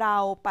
เราไป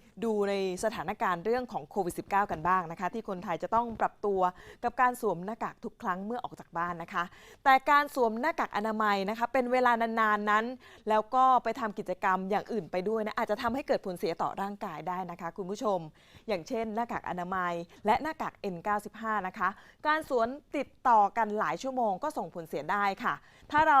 ดูในสถานการณ์เรื่องของโควิด -19 กันบ้างนะคะ ที่คนไทยจะต้องปรับตัวกับการสวมหน้ากากทุกครั้งเมื่อออกจากบ้านนะคะ แต่การสวมหน้ากากอนามัยนะคะ เป็นเวลานานๆนั้น แล้วก็ไปทำกิจกรรมอย่างอื่นไปด้วยนะอาจจะทำให้เกิดผลเสียต่อร่างกายได้นะคะ คุณผู้ชม อย่างเช่น หน้ากากอนามัย และหน้ากาก N95 นะคะ การสวมติดต่อกันหลายชั่วโมงก็ส่งผลเสียได้ค่ะ ถ้าเรา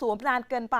สวมนานเกินไป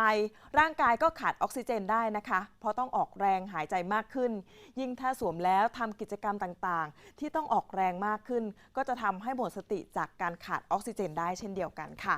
ร่างกายก็ขาดออกซิเจนได้นะคะ เพราะต้องออกแรงหายใจมากขึ้น ยิ่งถ้าสวมแล้วทำกิจกรรมต่างๆ ที่ต้องออกแรงมากขึ้น ก็จะทำให้หมดสติจากการขาดออกซิเจนได้เช่นเดียวกันค่ะ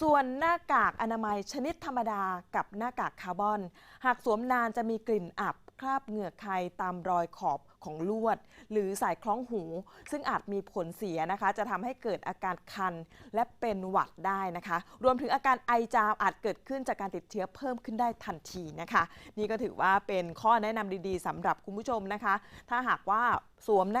ส่วนหน้ากากอนามัยชนิดธรรมดากับหน้ากากคาร์บอน หากสวมนานจะมีกลิ่นอับคราบเหงื่อใครตามรอยขอบของลวด หรือสายคล้องหู ซึ่งอาจมีผลเสียนะคะ จะทำให้เกิดอาการคัน และเป็นหวัดได้นะคะ รวมถึงอาการไอจามอาจเกิดขึ้นจากการติดเชื้อเพิ่มขึ้นได้ทันทีนะคะ นี่ก็ถือว่าเป็นข้อแนะนำดีๆสำหรับคุณผู้ชมนะคะ ถ้าหากว่าสวมหน้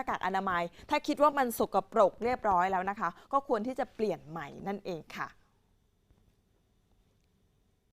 ากากอนามัย ถ้าคิดว่ามันสกปรกเรียบร้อยแล้วนะคะ ก็ควรที่จะเปลี่ยนใหม่นั่นเองค่ะ